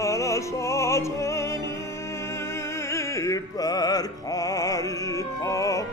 lasciatemi per carità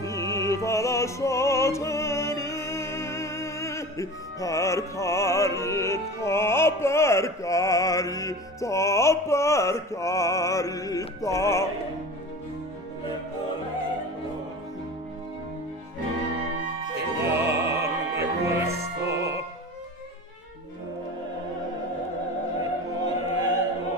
viva lasciatemi per carità per carità per carità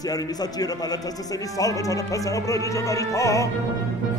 pensieri mi s'aggira ma la testa se mi salva c'è la pensa e predice verità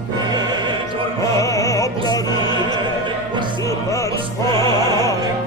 e giornata obbligato si per sfare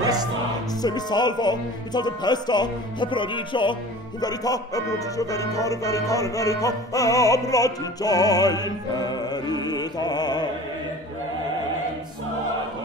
se mi salva, in tal tempesta, e prodigia, in verità, e prodigio, verità, e verità, e verità, e prodigia, in verità.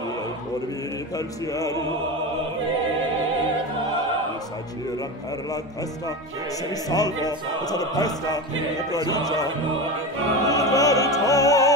Io mi pensieri, gira per la testa, se mi salvo, in tal tempesta, e prodigia, in verità.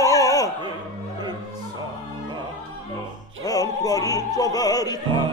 ricco, ricco verità.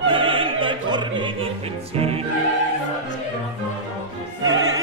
Nella i corni di pensieri mi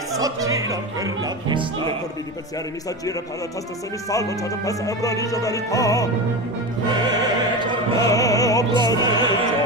s'aggiran per la testa. Le i di pensieri mi s'aggira per la testa se mi salvo c'è che pensa e prodigio verità.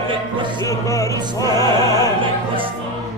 È prodigio verità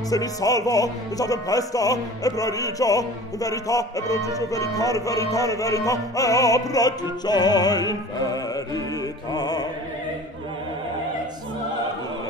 se mi salvo da cia tempesta e prodigio in verità e prodigio verità verità verità e a prodigio in verità.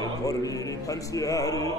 E corvini pensieri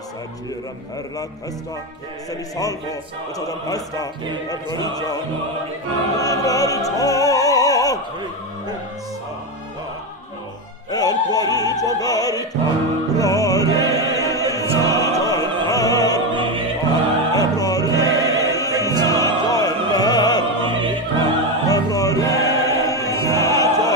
s'aggira per la testa se mi salvo da cia tempesta e prodigio in verità. Che pensa e un prodigio verità.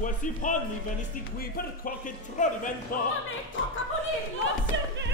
questi panni venisti qui per qualche tradimento. A me tocca morirlo!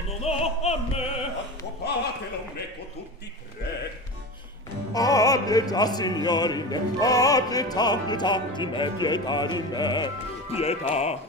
No, no, a me! Accopatelo meco tutti tre! Adeta, signori me, adeta, mutanti me, pietà di me, pietà!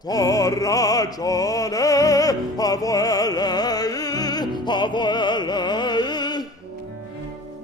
T'ho ragione, a voi lei, a voi lei!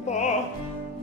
Ma,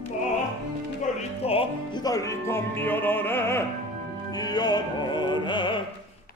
ma, Ivarico, Ivarico mio non è! Iamone,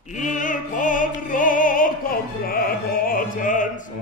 il padron con prepotenza,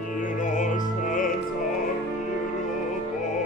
innocenza mi rubò,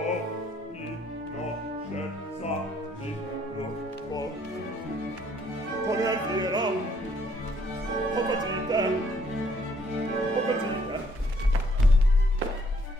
innocenza mi rubò. Come al fiera, compatite, compatite.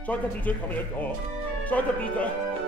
Già capite come go, già capite,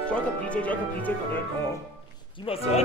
già capite, già capite come go. Die Masse hat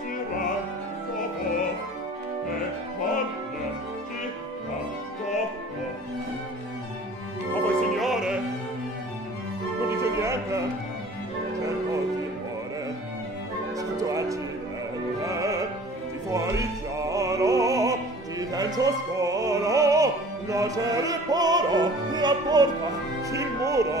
fuori chiaro ti vento scuro nascere puro la porta sul muro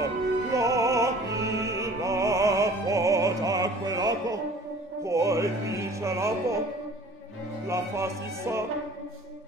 la mila fota quell'ato poi vincelato la fa si sa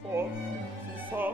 po si sa.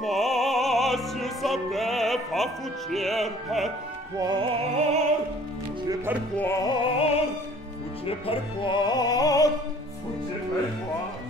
Ma si sapeva fuggire cuor fuggire per cuor Fugge per qua, fugge per qua.